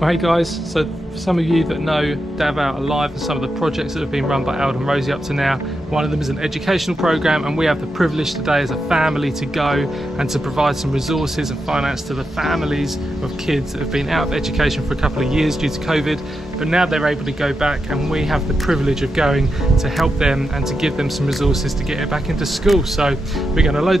Well, hey guys, so for some of you that know Davao Alive and some of the projects that have been run by Alden Rosie up to now, one of them is an educational program and we have the privilege today as a family to go and to provide some resources and finance to the families of kids that have been out of education for a couple of years due to COVID, but now they're able to go back and we have the privilege of going to help them and to give them some resources to get it back into school. So we're going to load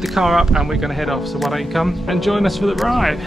the car up and we're going to head off. So why don't you come and join us for the ride?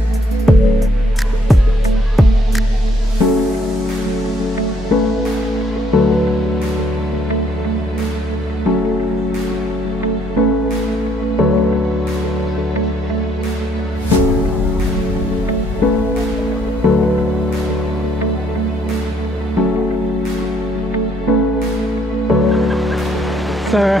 So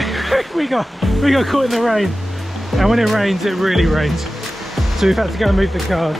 we got we got caught in the rain, and when it rains, it really rains. So we've had to go and move the cars,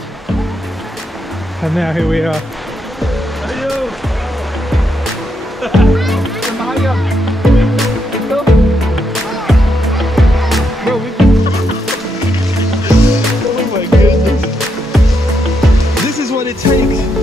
and now here we are. Oh my oh goodness. This is what it takes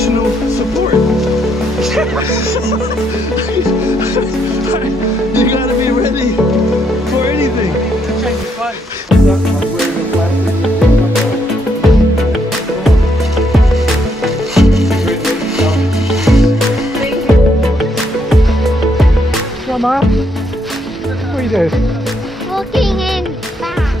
what are you doing? Walking in back.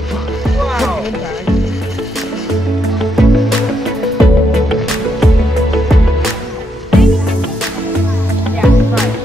Yeah, right.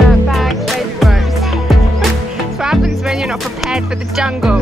Uh, bags, baby ropes. That's what happens when you're not prepared for the jungle.